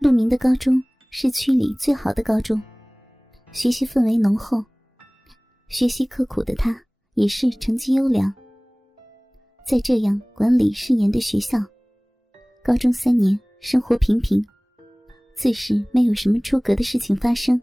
陆明的高中是区里最好的高中，学习氛围浓厚，学习刻苦的他也是成绩优良。在这样管理森严的学校，高中三年生活平平，自是没有什么出格的事情发生。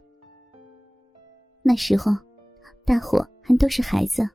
那时候，大伙还都是孩子。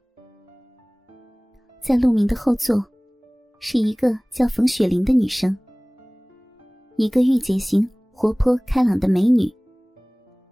在陆明的后座，是一个叫冯雪玲的女生，一个御姐型、活泼开朗的美女，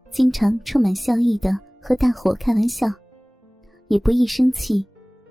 经常充满笑意的和大伙开玩笑，也不易生气，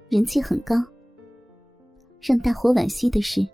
人气很高。让大伙惋惜的是，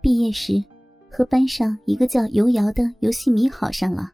毕业时和班上一个叫尤瑶的游戏迷好上了。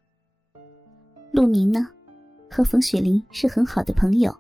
陆明呢？和冯雪玲是很好的朋友。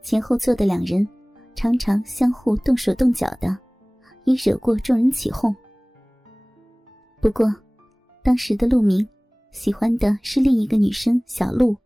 前后座的两人常常相互动手动脚的，也惹过众人起哄。不过，当时的陆明喜欢的是另一个女生小陆，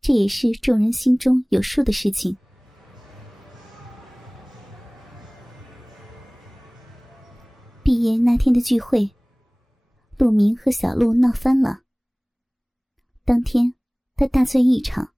这也是众人心中有数的事情。毕业那天的聚会，陆明和小陆闹翻了。当天，他大醉一场。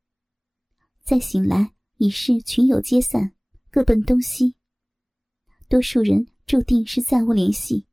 再醒来，已是群友皆散，各奔东西。多数人注定是再无联系。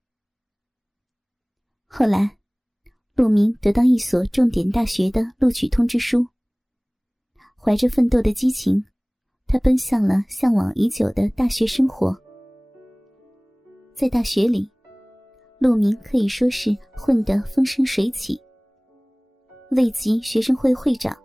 后来，陆明得到一所重点大学的录取通知书。怀着奋斗的激情，他奔向了向往已久的大学生活。在大学里，陆明可以说是混得风生水起。位级学生会会长，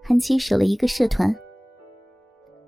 还接手了一个社团。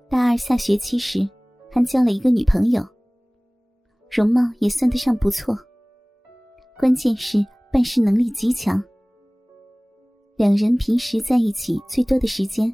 大二下学期时，还交了一个女朋友，容貌也算得上不错。关键是办事能力极强。两人平时在一起最多的时间，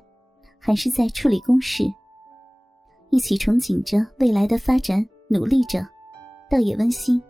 还是在处理公事，一起憧憬着未来的发展，努力着，倒也温馨。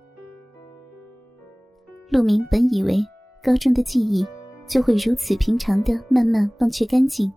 陆明本以为高中的记忆。就会如此平常的慢慢忘却干净。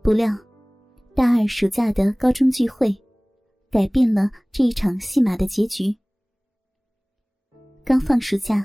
不料，大二暑假的高中聚会，改变了这一场戏码的结局。刚放暑假，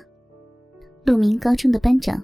陆明高中的班长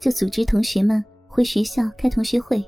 就组织同学们回学校开同学会。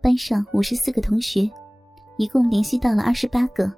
班上五十四个同学，一共联系到了二十八个，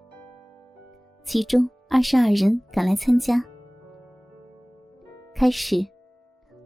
其中二十二人赶来参加。开始。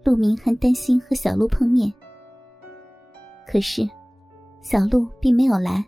陆明还担心和小鹿碰面，可是小鹿并没有来。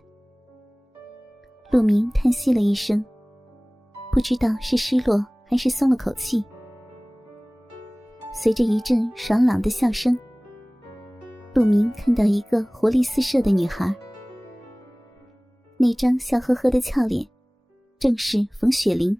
陆明叹息了一声，不知道是失落还是松了口气。随着一阵爽朗的笑声，陆明看到一个活力四射的女孩，那张笑呵呵的俏脸，正是冯雪玲。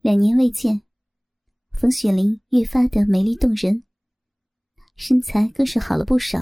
两年未见。冯雪玲越发的美丽动人，身材更是好了不少。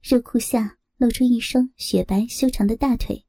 热裤下露出一双雪白修长的大腿，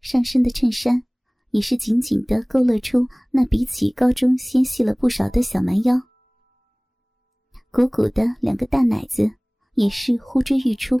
上身的衬衫也是紧紧的勾勒出那比起高中纤细了不少的小蛮腰。鼓鼓的两个大奶子也是呼之欲出。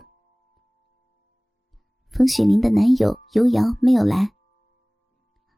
冯雪玲的男友尤瑶没有来，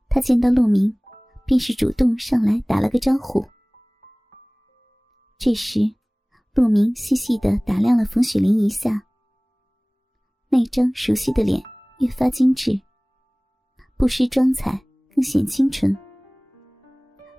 他见到陆明。便是主动上来打了个招呼。这时，陆明细细的打量了冯雪玲一下，那张熟悉的脸越发精致，不失妆彩，更显清纯。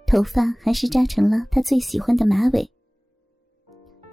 头发还是扎成了他最喜欢的马尾，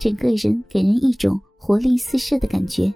整个人给人一种活力四射的感觉。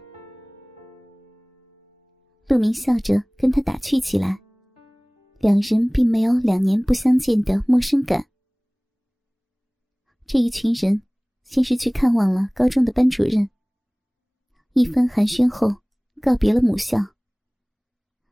陆明笑着跟他打趣起来。两人并没有两年不相见的陌生感。这一群人先是去看望了高中的班主任，一番寒暄后，告别了母校。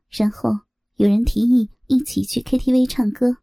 然后有人提议一起去 KTV 唱歌。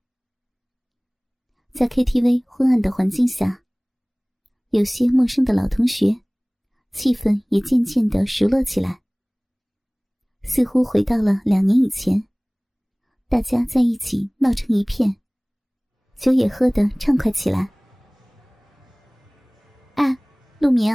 在 KTV 昏暗的环境下，有些陌生的老同学，气氛也渐渐的熟络起来，似乎回到了两年以前。大家在一起闹成一片，酒也喝得畅快起来。哎，陆明，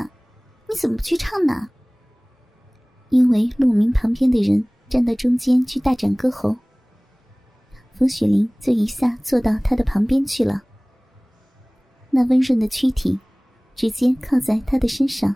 你怎么不去唱呢？因为陆明旁边的人站到中间去大展歌喉，冯雪玲就一下坐到他的旁边去了。那温润的躯体，直接靠在他的身上，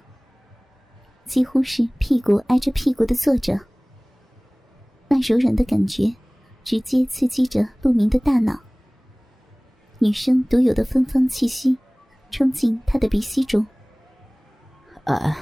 几乎是屁股挨着屁股的坐着。那柔软的感觉，直接刺激着陆明的大脑。女生独有的芬芳气息，冲进他的鼻息中。呃，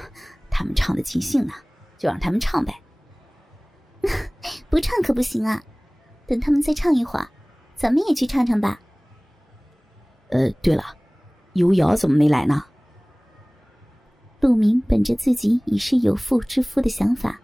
他们唱的尽兴呢，就让他们唱呗。不唱可不行啊，等他们再唱一会儿，咱们也去唱唱吧。呃，对了，尤瑶怎么没来呢？陆明本着自己已是有妇之夫的想法，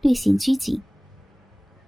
略显拘谨，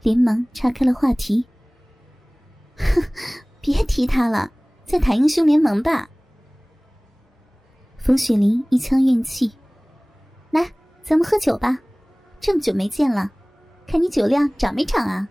连忙岔开了话题。哼，别提他了，在谈英雄联盟吧。冯雪玲一腔怨气，来，咱们喝酒吧，这么久没见了。看你酒量长没长啊！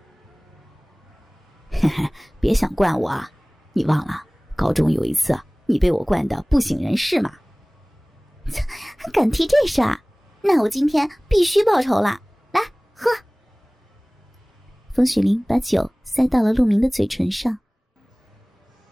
嘿嘿，别想惯我啊！你忘了高中有一次你被我灌的不省人事吗？还 敢提这事儿？那我今天必须报仇了！来喝。冯雪玲把酒塞到了陆明的嘴唇上。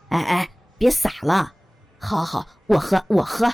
哎哎，别洒了！好好，我喝，我喝。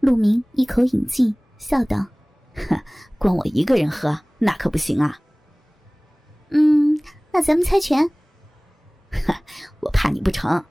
陆明一口饮尽，笑道。哼，光我一个人喝那可不行啊。嗯，那咱们猜拳。哼，我怕你不成，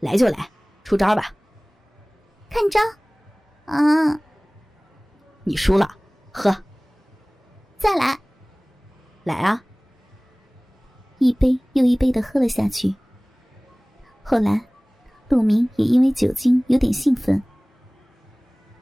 来就来，出招吧。看招，啊！你输了，喝。再来，来啊！一杯又一杯的喝了下去。后来，陆明也因为酒精有点兴奋。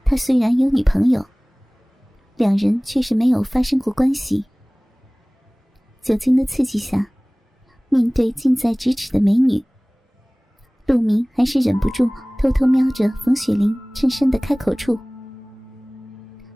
他虽然有女朋友。两人却是没有发生过关系。酒精的刺激下，面对近在咫尺的美女，陆明还是忍不住偷偷瞄着冯雪玲衬衫的开口处，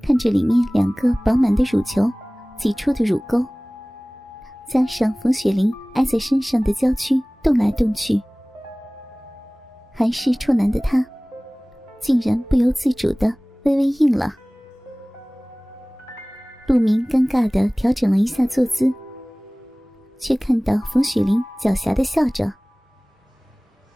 看着里面两个饱满的乳球挤出的乳沟，加上冯雪玲挨在身上的娇躯动来动去，还是处男的他，竟然不由自主的微微硬了。陆明尴尬的调整了一下坐姿，却看到冯雪玲狡黠的笑着：“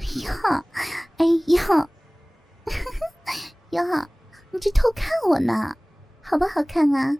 哎呀，哎呀，哟，你这偷看我呢，好不好看啊？”“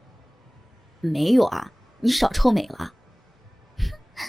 没有啊，你少臭美了。”“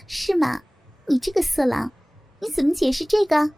是吗？你这个色狼，你怎么解释这个？”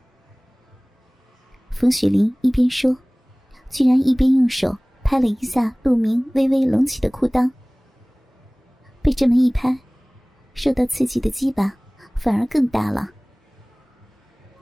冯雪玲一边说，居然一边用手。拍了一下陆明微微隆起的裤裆，被这么一拍，受到刺激的鸡巴反而更大了。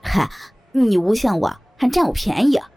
嗨，你诬陷我，还占我便宜啊！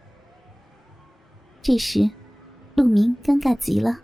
这时，陆明尴尬极了，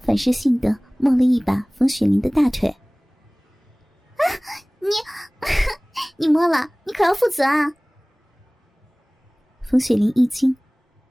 反射性的摸了一把冯雪玲的大腿。啊，你，你摸了，你可要负责啊！冯雪玲一惊，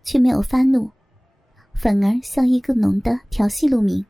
却没有发怒。反而笑意更浓的调戏陆明。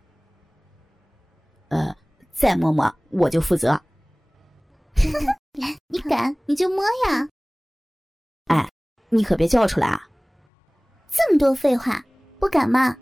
呃，再摸摸我就负责。你敢你就摸呀！哎，你可别叫出来啊！这么多废话，不敢吗？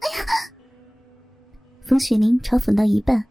哎呀！冯雪玲嘲讽到一半，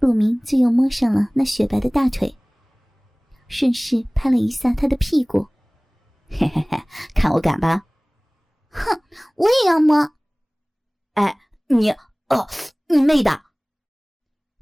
陆明就又摸上了那雪白的大腿，顺势拍了一下他的屁股。嘿嘿嘿，看我敢吧！哼，我也要摸。哎，你哦，你妹的！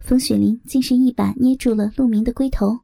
冯雪玲竟是一把捏住了陆明的龟头，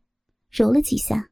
揉了几下，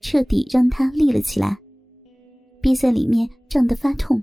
彻底让他立了起来，憋在里面胀得发痛。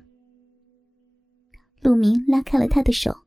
陆明拉开了他的手，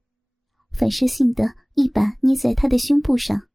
反射性的一把捏在他的胸部上，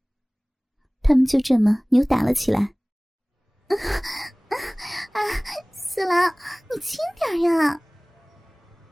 他们就这么扭打了起来。啊啊啊，四郎，你轻点呀！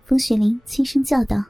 冯雪玲轻声叫道：“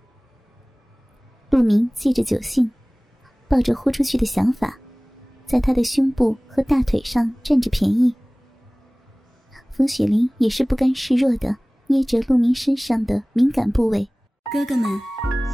陆明借着酒兴，抱着豁出去的想法，在他的胸部和大腿上占着便宜。”冯雪玲也是不甘示弱的捏着陆明身上的敏感部位。哥哥们，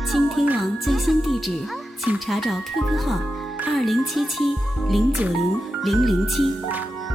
倾听网最新地址，请查找 QQ 号二零七七零九零零零七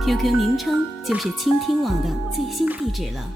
，QQ 名称就是倾听网的最新地址了。